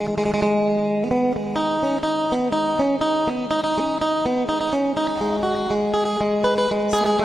สว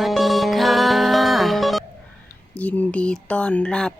ัสดีค่ะ ยินดีต้อนรับ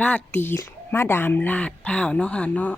ลาดตีมาดามลาดพร้าเนาะค่ะเนาะ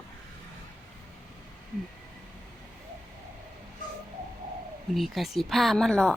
อันนี้กสิผ้ามาเลาะ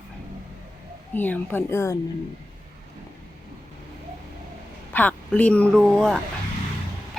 เฮียงเพิ่นเอิญผักริมรั้ว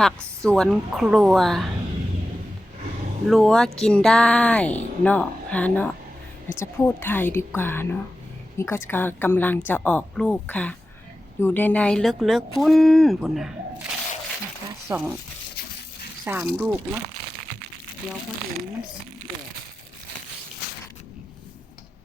ผักสวนครัวรั้วกินได้เนาะค่ะเนาะเราจะพูดไทยดีกว่าเนาะนี่ก็กำลังจะออกลูกค่ะ อยู่ในในเลิกเลิกพุ่นพุ่นนะนะคะสองสามลูกเนาะเดี๋ยวก็เห็นแดด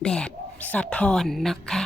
แดดสะท้อนนะคะ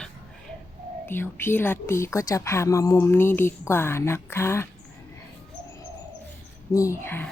เดี๋ยวพี่ลาตีก็จะพามามุมนี้ดีกว่านะคะ นี่ค่ะ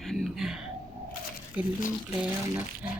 นั่นค่ะ เป็นลูกแล้วนะคะ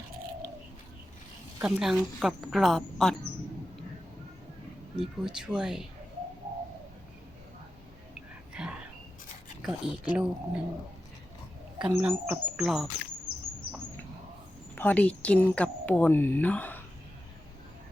กำลังกรอบกรอบออดมีผู้ช่วยค่ะก็อีกลูกหนึ่งกำลังกรอบกรอบ พอดีกินกับป่นเนาะ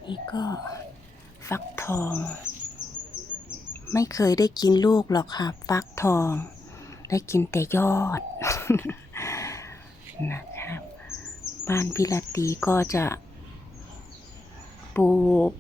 นี่ก็ฟักทอง ไม่เคยได้กินลูกหรอกค่ะฟักทอง ได้กินแต่ยอดนะครับ บ้านพิลาตีก็จะปลูก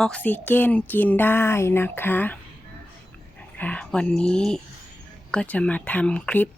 ออกซิเจนกินได้นะคะนะคะ วันนี้ก็จะมาทำคลิป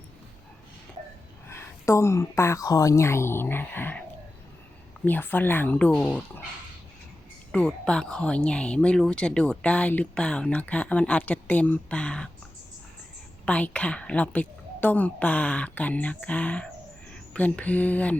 ต้มปลาคอใหญ่นะคะ เมียฝรั่งดูด ดูดปลาคอใหญ่ไม่รู้จะดูดได้หรือเปล่านะคะ มันอาจจะเต็มปาก ไปค่ะ เราไปต้มปลากันนะคะ เพื่อน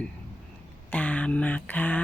ๆ ตามมาค่ะ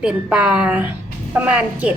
เป็นปลาประมาณเจ็ด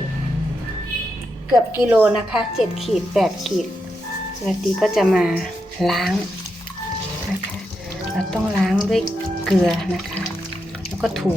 เกือบกิโลนะคะเจ็ดขีดแปดขีดสวัสดีก็จะมาล้างนะคะ เราต้องล้างด้วยเกลือนะคะ แล้วก็ถู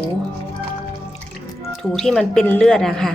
ถูที่มันเป็นเลือดอะค่ะ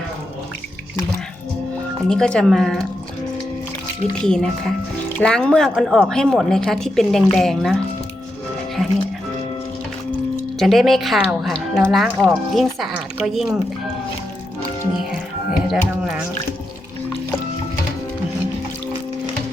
นี่ะอันนี้ก็จะมาวิธีนะคะ ล้างเมือกมันออกให้หมดเลยค่ะที่เป็นแดงๆนะนะคะเนี่ยจะได้ไม่คาวค่ะ เราล้างออกยิ่งสะอาดก็ยิ่งนี่ค่ะเดี๋ยวจะต้องล้าง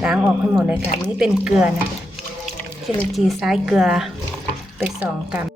ล้างออกให้หมดเลยค่ะนี่เป็นเกลือนะเจลจีซ้ายเกลือไปสองกรัม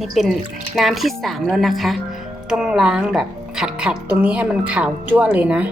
นนี้เป็นน้ำที่สามแล้วนะคะ ต้องล้างแบบขัดขัดๆตรงนี้ให้มันขาวจ้วเลยนะ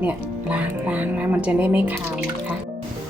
เนี่ยล้างล้างนะมันจะได้ไม่ขาวนะคะ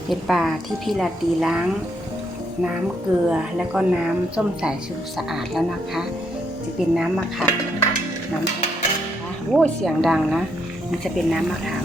เป็นปลาที่พี่ลาตีล้าง น้ำเกลือแล้วก็น้ำส้มสายชูสะอาดแล้วนะคะ จะเป็นน้ำมะขามน้ำโอ้ยเสียงดังนะ มันจะเป็นน้ำมะขาม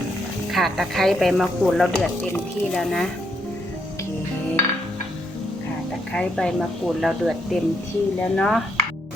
ขาดตะไคร้ใบมะกรูดเราเดือดเต็มที่แล้วนะ ตะไคร้ใบมะกรูดเราเดือดเต็มที่แล้วเนาะ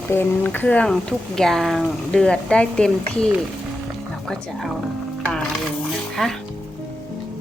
เป็นเครื่องทุกอย่างเดือดได้เต็มที่ เราก็จะเอาปลาลงนะคะ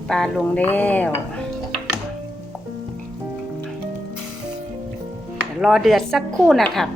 ปลาลงแล้วรอเดือดสักครู่นะครับ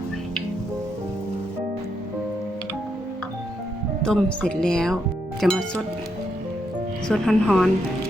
ต้มเสร็จแล้วจะมาสดสดฮ้อนๆ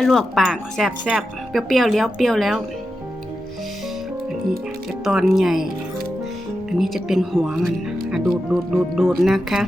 ยลวกปากแซบแซบเปรี้ยวๆเลี้ยวเปรี้ยวแล้ว อันนี้จะตอนใหญ่ อันนี้จะเป็นหัวมันอะดูดดูดดูดดูดนะคะ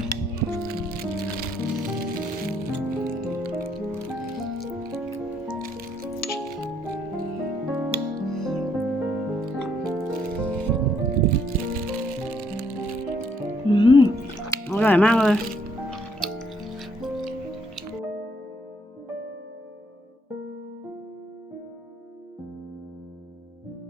อืมอร่อยมากเลย